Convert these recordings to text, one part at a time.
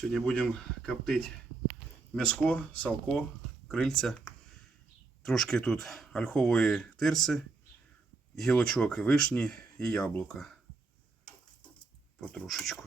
Сьогодні будемо коптити м'яско, салко, крильця. Трошки тут ольхової тирси, гілочок вишні і яблука. Потрошечку.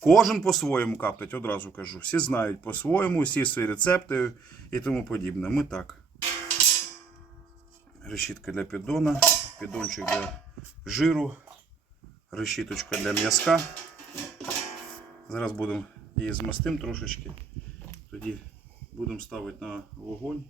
Кожен по-своєму каптить, одразу кажу. Всі знають по-своєму, всі свої рецепти і тому подібне. Ми так. Решітка для піддона, піддончик для жиру, решіточка для м'язка. Зараз будемо її змастим трошечки. Тоді будемо ставити на вогонь,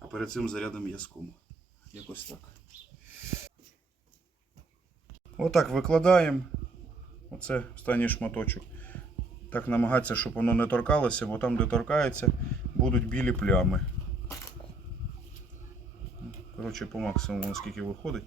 а перед цим зарядом м'язком. Якось так. Отак викладаємо. Оце останній шматочок. Так намагатися, щоб воно не торкалося, бо там, де торкається, будуть білі плями. Коротше, по максимуму, наскільки виходить.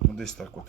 Десь так от.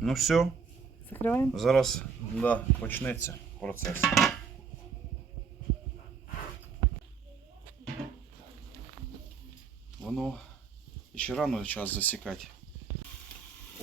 Ну все, Закриваємо. зараз да, почнеться процес. Воно ще рано час засікати.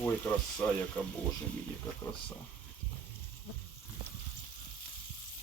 Ой, краса, яка боже мій, яка краса.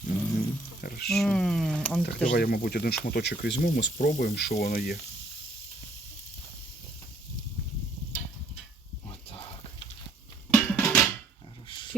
Угу, хорошо. Он Так, давай я, мабуть, один шматочок візьму, ми спробуємо, що воно є.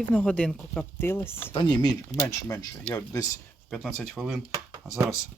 Хорошо. Рівно годинку коптилось. Та ні, менше, менше. Я десь 15 хвилин, а зараз.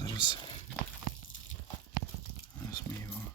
Зараз. Зараз ми його.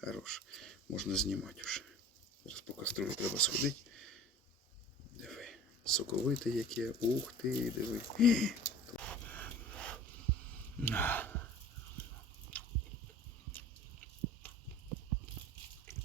Хорош. Можна знімати вже. Зараз по каструлі треба сходити. Диви. Соковите яке. Ух ти, диви.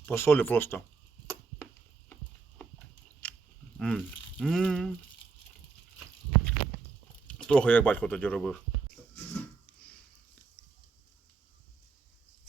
По солі просто. М. М. Трохи як батько тоді робив.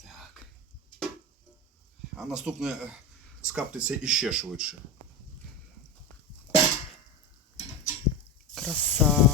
Так. А наступне е, скаптиться іще швидше. Краса.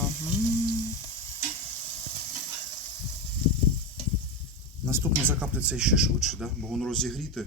Наступне закаплиться іще швидше, да? бо воно розігріте,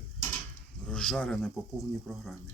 розжарене по повній програмі.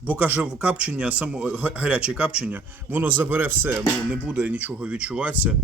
Бо каже, капчення, само, гаряче капчення, воно забере все, ну не буде нічого відчуватися,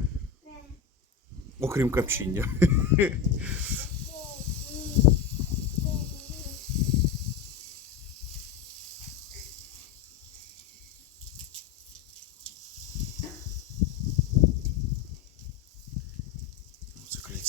окрім капчення.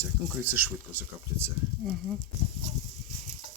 Це. Ну, крильця швидко закапляться.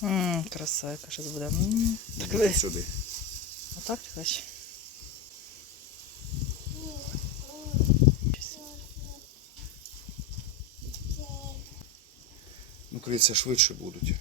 М, Краса, яка щось буде. М. Так Іди ви. сюди. Отак ти хочеш? Ну, крильця швидше будуть.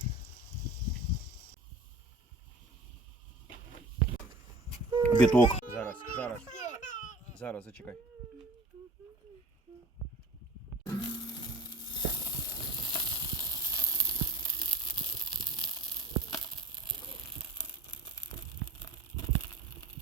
Біток. Зараз, зараз. Зараз, зачекай.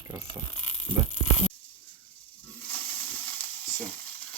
Краса. Да? Все,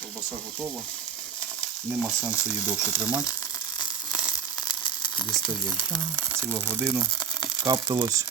колбаса готова. Нема сенсу її довше тримати. Дістаємо. Цілу годину капталось.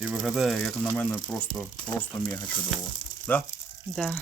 І виглядає, як на мене, просто, просто мега чудово. Да? Да.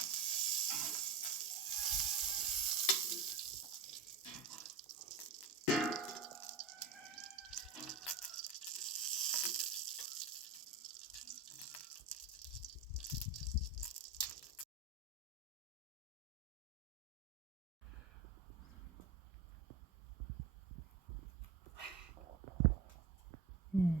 Mm.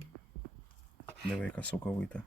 Диви, яка соковита.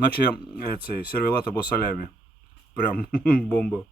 Наче цей сервелат або салямі. Прям бомба.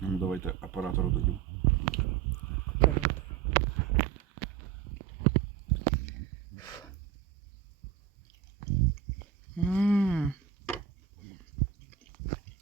Ну, Давайте оператору дадим.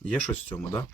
Є щось в цьому, так?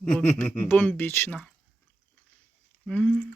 Да? бом- Бомбічно.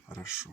Хорошо.